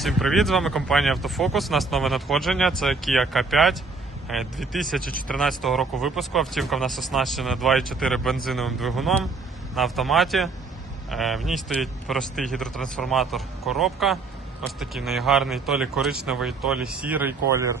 Всім привіт! З вами компанія Автофокус. У нас нове надходження. Це Kia K5 е, 2014 року випуску. Автівка в нас оснащена 2.4 бензиновим двигуном на автоматі. Е, В ній стоїть простий гідротрансформатор коробка. Ось такий неї то лі коричневий, то лі сірий колір.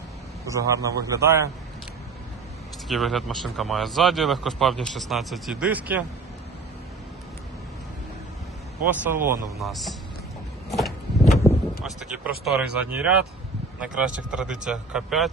Дуже гарно виглядає. Ось такий вигляд машинка має ззаді, легкосплавні 16 диски. По салону в нас. Такий просторий задній ряд. На кращих традиціях К5.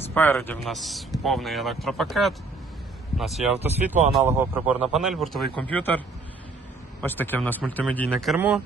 Спереді в нас повний електропакет. У нас є автосвітло, аналогова приборна панель, бортовий комп'ютер. Ось таке в нас мультимедійне кермо.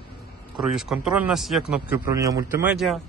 Круїз контроль у нас є, кнопки управління мультимедіа.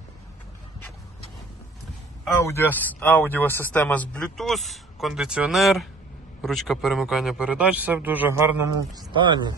Аудіо, аудіосистема з Bluetooth, кондиціонер, ручка перемикання передач, все в дуже гарному стані.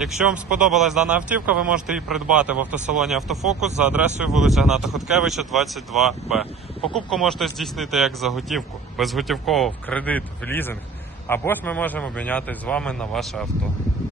Якщо вам сподобалась дана автівка, ви можете її придбати в автосалоні Автофокус за адресою вулиця Гната Хоткевича, 22Б. Покупку можете здійснити як за готівку, безготівково, в кредит, в лізинг, або ж ми можемо обмінятися з вами на ваше авто.